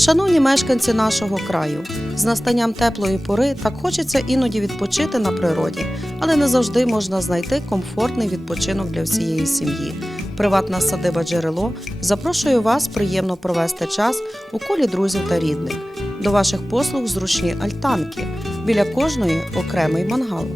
Шановні мешканці нашого краю, з настанням теплої пори так хочеться іноді відпочити на природі, але не завжди можна знайти комфортний відпочинок для всієї сім'ї. Приватна садиба джерело запрошує вас приємно провести час у колі друзів та рідних. До ваших послуг зручні альтанки. Біля кожної окремий мангал.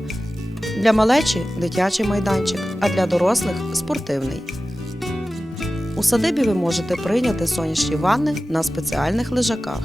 Для малечі дитячий майданчик, а для дорослих спортивний. У садибі ви можете прийняти сонячні ванни на спеціальних лежаках.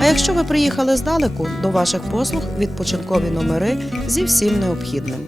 А якщо ви приїхали здалеку, до ваших послуг відпочинкові номери зі всім необхідним.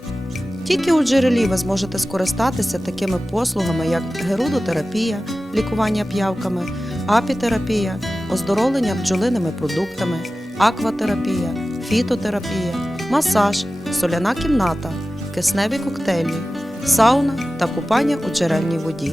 Тільки у джерелі ви зможете скористатися такими послугами, як герудотерапія, лікування п'явками, апітерапія, оздоровлення бджолиними продуктами, акватерапія, фітотерапія, масаж, соляна кімната, кисневі коктейлі, сауна та купання у джерельній воді.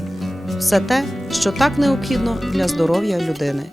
Все те, що так необхідно для здоров'я людини.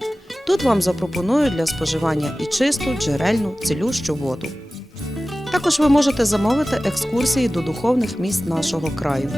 Тут вам запропонують для споживання і чисту, джерельну, цілющу воду. Також ви можете замовити екскурсії до духовних місць нашого краю.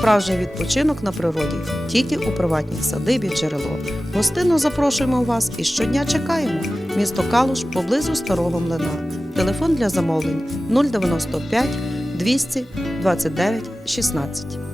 Справжній відпочинок на природі тільки у приватній садибі джерело. Гостинно запрошуємо вас і щодня чекаємо. Місто Калуш поблизу старого млина. Телефон для замовлень 095 200 29 16.